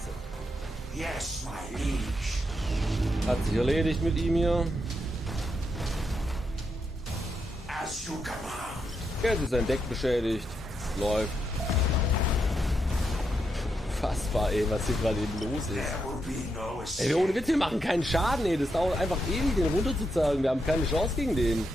Scheiße. Yes, my liege. Hat sich erledigt mit ihm hier. As you command. Jetzt ist sein Deck beschädigt. Läuft. Fassbar, ey, was hier gerade eben los ist. Ey, escape. ohne Witz, wir machen keinen Schaden, ey. Das dauert einfach ewig, den runterzuzeigen. Wir haben keine Chance gegen den.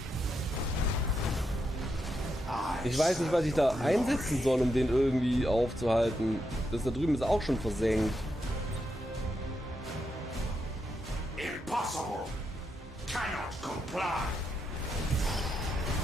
Ich weiß nicht, was ich da einsetzen soll, um den irgendwie aufzuhalten. Das da drüben ist auch schon versenkt.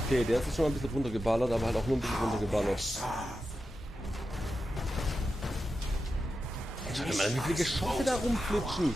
Okay, der ist schon mal ein bisschen runtergeballert, aber halt auch nur ein bisschen runtergeballert. Schau mal, wie viele Geschosse da rumflitschen.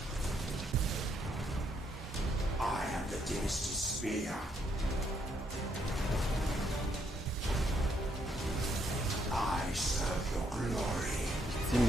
I am the dynasty sphere.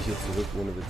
Hier zurück, ohne Witz.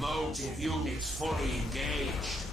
Motive units fully engaged.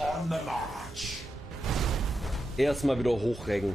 On the march. Erstmal wieder serve.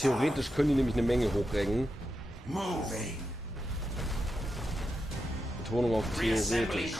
Theoretisch können die nämlich eine Menge hochreggen. Moving. Betonung auf theoretisch.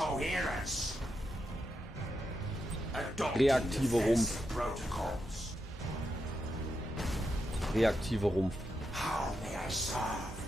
Reaktive Rumpf. Reaktiver Rumpf. How may I serve?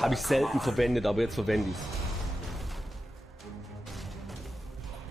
Habe ich selten verwendet, aber jetzt verwende ich's.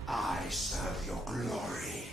I serve your glory.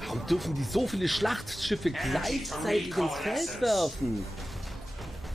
Warum dürfen die so viele Schlachtschiffe gleichzeitig ins Feld werfen?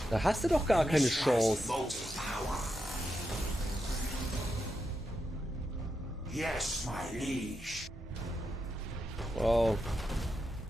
Da hast du doch gar keine Chance. Motive power. Yes, my liege. Wow.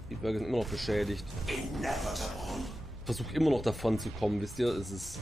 Die Berge sind immer noch beschädigt. Inevitable. Versuch immer noch davon zu kommen, wisst ihr? Es ist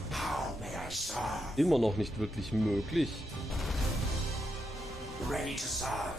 Immer noch nicht wirklich möglich. Ready to serve.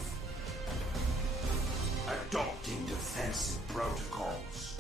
Adopting defensive protocols.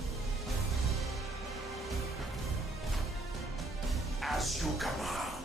As you command.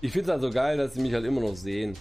Ich finde es also geil, dass sie mich halt immer noch sehen.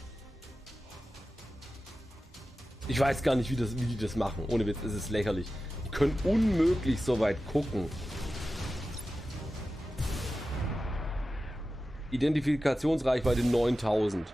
Ich weiß gar nicht, wie, das, wie die das machen. Ohne Witz, es ist lächerlich. Können unmöglich so weit gucken. Identifikationsreichweite 9000.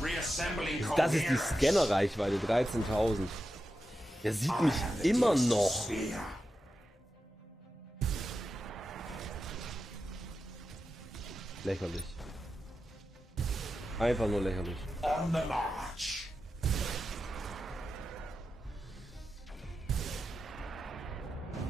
Reassembling Das ist die. Scannerreichweite 13.000. Der sieht mich the immer noch. Lächerlich. Einfach nur lächerlich. On the march.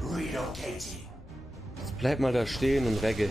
Relocating. Jetzt bleib mal da stehen und regge.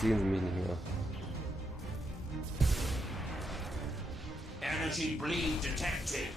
Sehen sie mich nicht mehr. Energy bleed detected.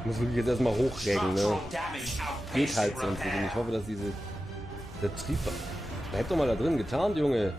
Ich muss wirklich jetzt erstmal hochreggen, ne? Geht halt sonst nicht. Ich hoffe, dass diese. Der Trieb. Bleib doch mal da drin, getarnt, Junge.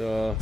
Ja.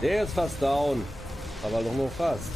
Der ist fast down. Aber doch nur fast.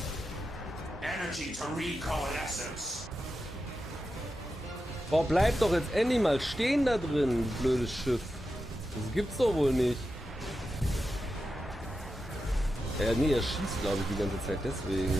Energy to recoalescence. Boah, bleib doch jetzt endlich mal stehen da drin, blödes Schiff. Das gibt's doch wohl nicht. Ja, nee, er schießt, glaube ich, die ganze Zeit deswegen.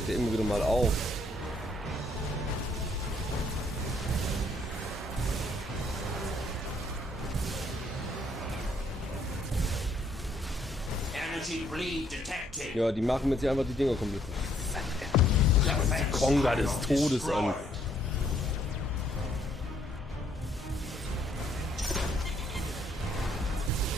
Geht er immer wieder mal auf. Ja, die machen jetzt hier einfach die Dinger komplett. Konga des Todes an.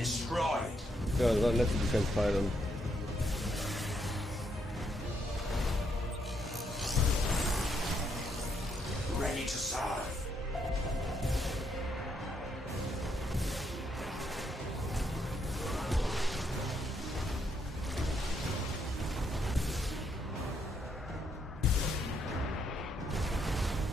destroyed. Yeah, well, let fight them. Ready to serve.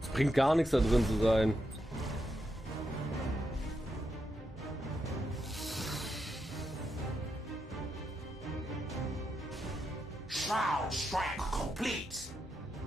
Es bringt gar nichts da drin zu sein. Shroud strike complete.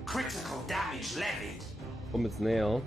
Critical damage levied. Komm jetzt näher.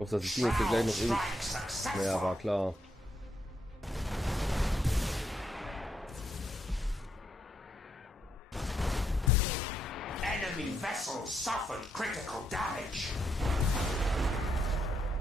Dass ich die jetzt gleich noch irgendwie... Naja, war klar. Enemy vessel suffered critical damage.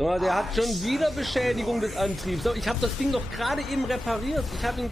So, der hat schon wieder Beschädigung des Antriebs. Ich habe das Ding doch gerade eben repariert. Ich habe ihn,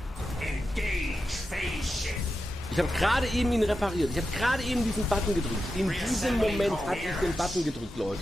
ich habe gerade eben ihn repariert. Ich habe gerade eben diesen Button gedrückt. In diesem Moment habe ich den Button gedrückt, Leute.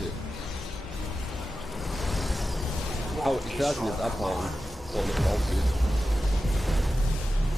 Oh, ich lasse ihn jetzt abhauen. Drauf geht.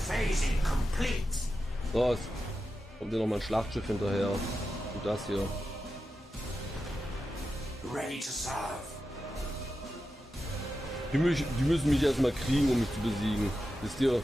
Phasing complete. So, es kommt hier nochmal ein Schlachtschiff hinterher. Und das hier. Ready to serve. Die, mich, die müssen mich erstmal kriegen, um mich zu besiegen. Wisst ihr?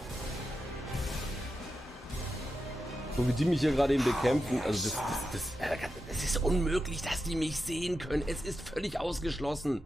So wie die mich hier gerade eben bekämpfen. Also das, das, das, das ist unmöglich, dass die mich sehen können. Es ist völlig ausgeschlossen.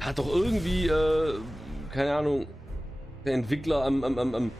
Hat doch irgendwie, äh, keine Ahnung, der Entwickler am, am, am, am,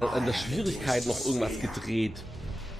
an der Schwierigkeit noch irgendwas gedreht.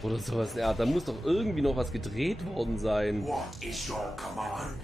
Oder sowas. Ja, da muss doch irgendwie noch was gedreht worden sein. What is your command?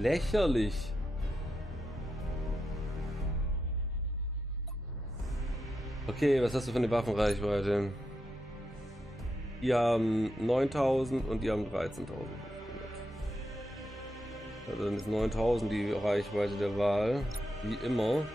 Lächerlich. Okay, was hast du für eine Waffenreichweite? Die haben 9000 und die haben 13.500. Also dann ist 9000 die Reichweite der Wahl. Wie immer.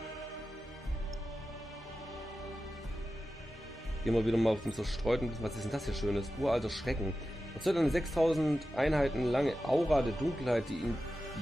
Gehen wir wieder mal auf den zerstreuten. Was ist denn das hier schönes? Uralter Schrecken. Wird eine 6000 Einheiten lange Aura der Dunkelheit, die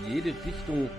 in jede Richtung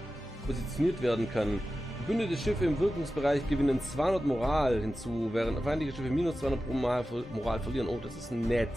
positioniert werden kann. Gebündete Schiffe im Wirkungsbereich gewinnen 200 Moral hinzu, während feindliche Schiffe minus 200 pro Moral, Moral verlieren. Oh, das ist nett.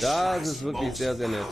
Das ist wirklich sehr, sehr nett.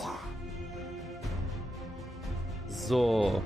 So.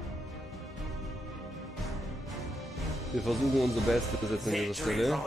Wir versuchen unser Bestes jetzt an dieser Stelle.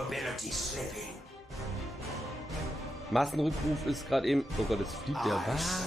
Massenrückruf ist gerade eben. Oh Gott, jetzt fliegt der. Was?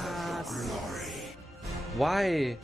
Glory. Why?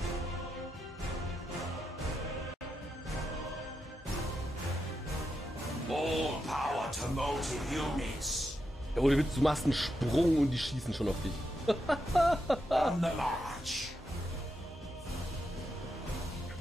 Ohne Witz, du machst einen Sprung und die schießen schon auf dich.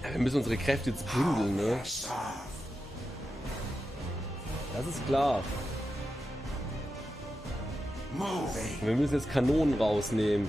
Ja, wir müssen unsere Kräfte jetzt bündeln, ne? Das ist klar. Wir müssen jetzt Kanonen rausnehmen.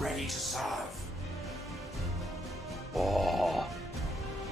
Ready to serve. Oh.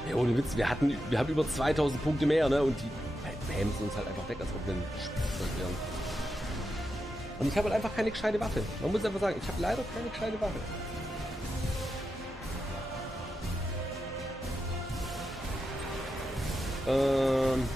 Ja, ohne Witz, wir hatten, wir haben über 2000 Punkte mehr, ne? Und die bremsen uns halt einfach weg, als ob wir ein Spielzeug wären. Und ich habe halt einfach keine gescheite Waffe. Man muss einfach sagen, ich habe leider keine gescheite Waffe. Ähm.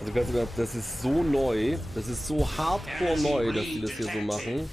Also ganz ehrlich, das ist so neu, das ist so hardcore neu, dass die das hier so machen.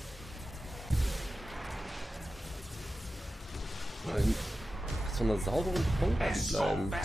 Zu einer sauberen Punkt Assault bleiben.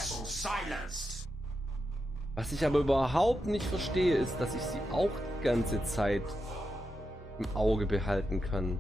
Was ich aber überhaupt nicht verstehe, ist, dass ich sie auch die ganze Zeit im Auge behalten kann.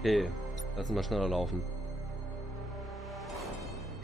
Okay, lass uns mal schneller laufen.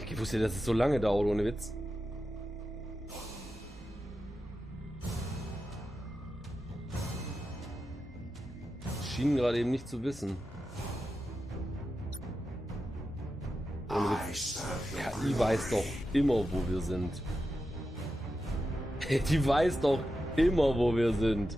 Ich wusste, dass es so lange dauert, ohne Witz. Schienen gerade eben nicht zu wissen. Ohne Witz. I serve Ja, your die weiß doch immer, wo wir sind. Die weiß doch immer, wo wir sind.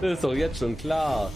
Das ist doch jetzt schon klar.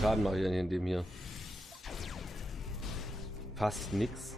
Schaden mache ich denn in dem hier? Fast nix.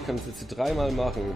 ich kann das jetzt dreimal machen.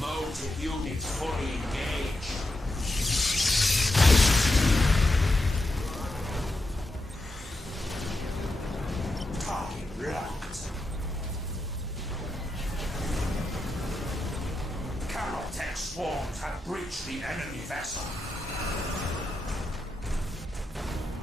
Motive units fully engaged.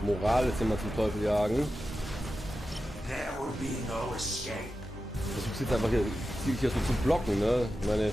Moral ist immer zum Teufel jagen. Versuch's jetzt einfach hier, hier so zu blocken, ne? Ich meine,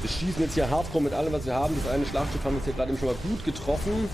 wir schießen jetzt hier hardcore mit allem, was wir haben. Das eine Schlachtschiff haben wir jetzt hier gerade eben schon mal gut getroffen.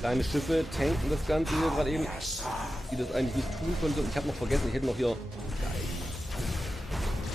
Kleine Schiffe tanken das Ganze hier gerade eben, die das eigentlich nicht tun könnte. Ich habe noch vergessen, ich hätte noch hier...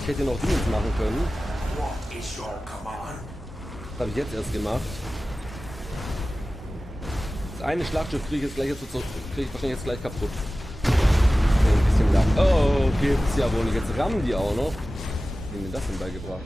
Ich hätte noch Dinge machen können. Habe ich jetzt erst gemacht. Das eine Schlachtschiff kriege ich jetzt gleich jetzt so, kriege ich wahrscheinlich jetzt gleich kaputt. Ein bisschen lang. Oh, ist ja wohl nicht. Jetzt rammen die auch noch. Haben mir das denn beigebracht?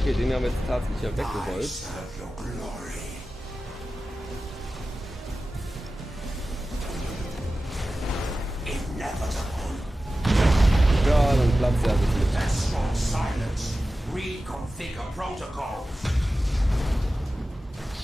Okay, den haben wir jetzt tatsächlich ja weggerollt. Ja, dann platzt er sich mit.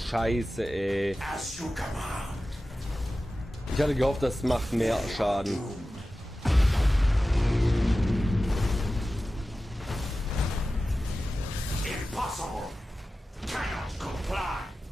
Scheiße, ey. Ich hatte gehofft, das macht mehr Schaden.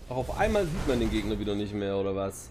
Auch auf einmal sieht man den Gegner wieder nicht mehr, oder was?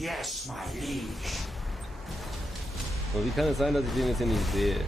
Yes, my liege. Und wie kann es sein, dass ich den jetzt hier nicht sehe?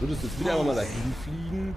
Würdest du jetzt wieder einmal mal dahin fliegen?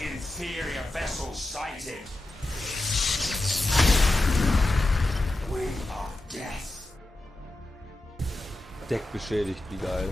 Inferior vessel sighted. We are death. Deck beschädigt, wie geil.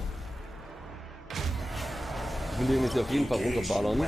Ich will den jetzt hier auf jeden Fall runterballern.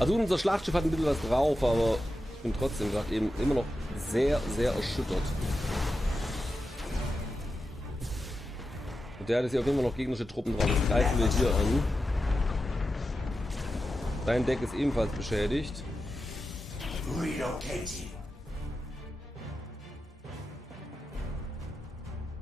Also unser Schlachtschiff hat ein bisschen was drauf, aber ich bin trotzdem gerade eben immer noch sehr, sehr erschüttert. Und der hat jetzt hier auf jeden Fall noch gegnerische Truppen drauf. Jetzt greifen wir hier an. Dein Deck ist ebenfalls beschädigt.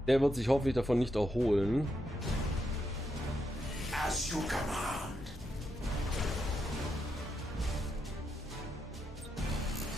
Der wird sich hoffentlich davon nicht erholen. As you.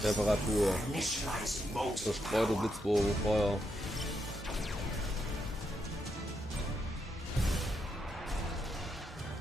Temperatur, power. Blitzbogen, Feuer.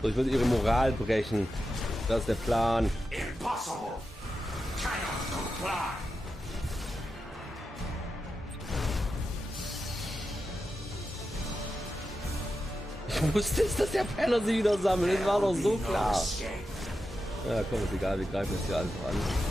So, ich will ihre Moral brechen. Das ist der Plan. Ich wusste es, dass der Penner sie wieder sammelt. Das war doch so klar. Ja, komm, ist egal, wir greifen jetzt hier einfach an.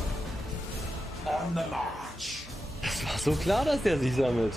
On the march. Es war so klar, dass der sich sammelt.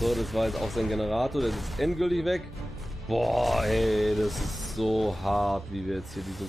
So, das war jetzt auch sein Generator, der ist jetzt endgültig weg. Boah, ey, das ist so hart, wie wir jetzt hier diese...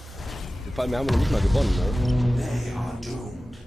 Vor allem, wir haben noch nicht mal gewonnen, ne? They are doomed.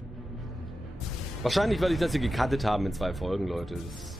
Wahrscheinlich, weil ich das hier gecuttet haben in zwei Folgen, Leute.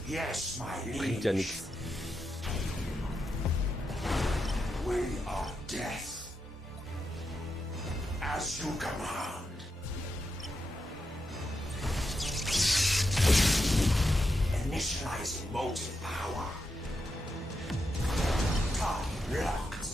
Das bringt ja nichts. We are death. As you command. Initializing motive power. Target locked.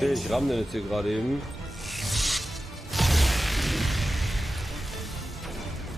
Ich ramm den jetzt hier gerade eben.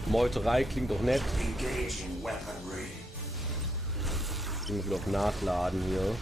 Meuterei klingt doch nett. Engaging weaponry. Ich muss wieder auf Nachladen hier.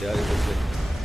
Der wird jetzt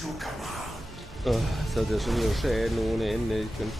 you command. Oh, das hat ja schon wieder Schäden ohne Ende. Ich bin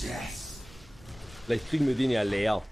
death. Vielleicht kriegen wir den ja leer.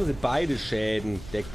Haben sie beide Schäden deckt.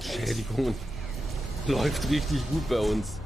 Schädigungen. Läuft richtig gut bei uns.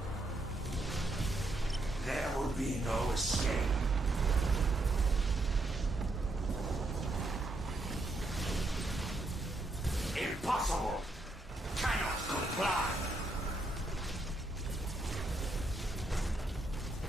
Impossible. Cannot comply.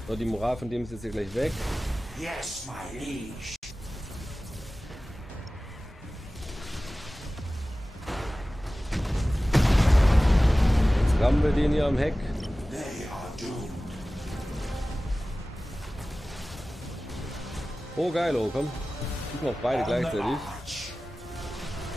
So, die Moral von dem ist jetzt hier gleich weg. Yes, my liege. Rammen wir den hier am Heck. Oh, geil, oh, komm. Schießen auf beide gleichzeitig.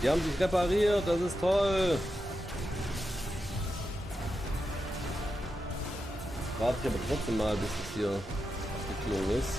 Die haben sich repariert, das ist toll. Warte ich aber trotzdem mal, bis es hier geflogen ist.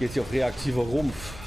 Jetzt hier auf reaktiver Rumpf.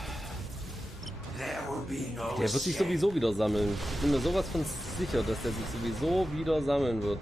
Der wird sich sowieso wieder sammeln. Ich bin mir sowas von sicher, dass der sich sowieso wieder sammeln wird.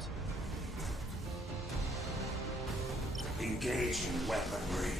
Engaging weaponry.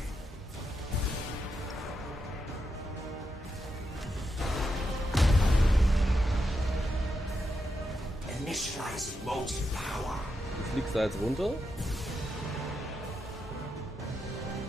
Initializing motive power. Du fliegst da jetzt runter?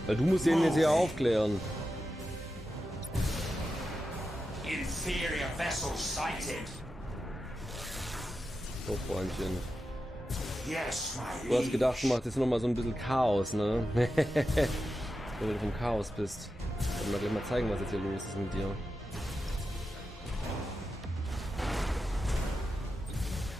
Weil du musst den jetzt hier aufklären. Inferior vessel sighted. So, Freundchen. Du hast gedacht, du machst jetzt nochmal so ein bisschen Chaos, ne? Wenn du vom Chaos bist. Ich will mal gleich mal zeigen, was jetzt hier los ist mit dir.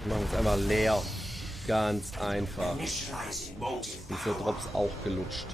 Wir machen es einfach leer. Ganz einfach. Ist der. Drops auch gelutscht.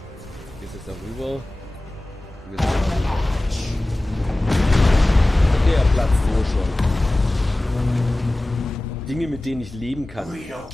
Gehst jetzt darüber. Gehst. Der platzt so schon. Dinge, mit denen ich leben kann. Ich habe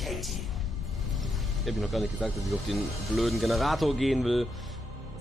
noch gar nicht gesagt, dass ich auf den blöden Generator gehen will.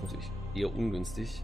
Das ist natürlich eher ungünstig.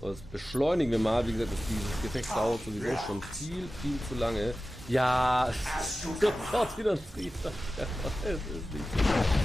Das beschleunigen wir mal. Wie gesagt, das, dieses Gefecht dauert sowieso schon viel, viel zu lange. Ja, sofort wieder ein Triebwerk. Es ist nicht zu fassen.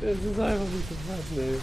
Es ist einfach nicht zu fassen, ey.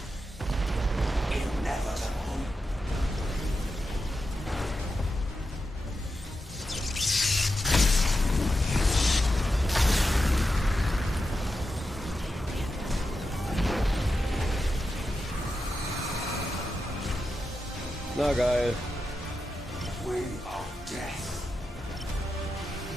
Geil.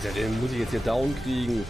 Ja, den muss ich jetzt hier down kriegen.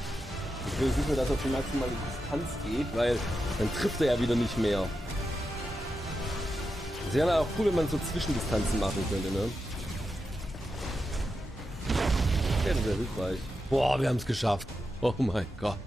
Ich will nicht mehr, dass er die maximale Distanz geht, weil dann trifft er ja wieder nicht mehr. Es wäre ja auch cool, wenn man so Zwischendistanzen machen könnte, ne? Wäre sehr hilfreich. Boah, wir haben es geschafft. Oh mein Gott.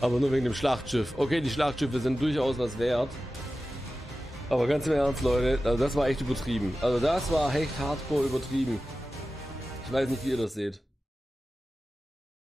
Aber nur wegen dem Schlachtschiff. Okay, die Schlachtschiffe sind durchaus was wert. Aber ganz im Ernst, Leute, also das war echt übertrieben. Also das war echt hardcore übertrieben. Ich weiß nicht, wie ihr das seht.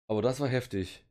Aber das war heftig.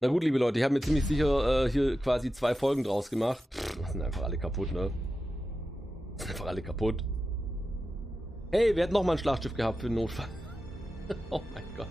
Na gut, liebe Leute, ich habe mir ziemlich sicher äh, hier quasi zwei Folgen draus gemacht. Pff, das sind einfach alle kaputt, ne? Sind einfach alle kaputt. Hey, wir hätten noch mal ein Schlachtschiff gehabt für den Notfall. oh mein Gott.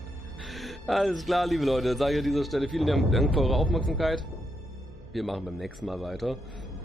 Alles klar, liebe Leute. Sage ich an dieser Stelle vielen Dank für eure Aufmerksamkeit. Wir machen beim nächsten Mal weiter.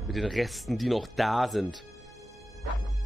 Mit den Resten, die noch da sind.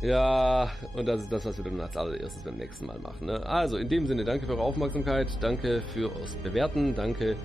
Ja, und das ist das, was wir dann als allererstes beim nächsten Mal machen. Ne? Also, in dem Sinne, danke für eure Aufmerksamkeit, danke fürs Bewerten, danke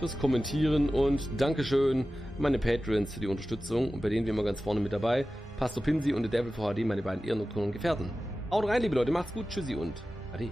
fürs Kommentieren und Dankeschön meine Patreons für die Unterstützung und bei denen wir immer ganz vorne mit dabei. Pastor Pinsi und The Devil VHD, meine beiden Ehren und Gefährten. Haut rein, liebe Leute, macht's gut, tschüssi und ade.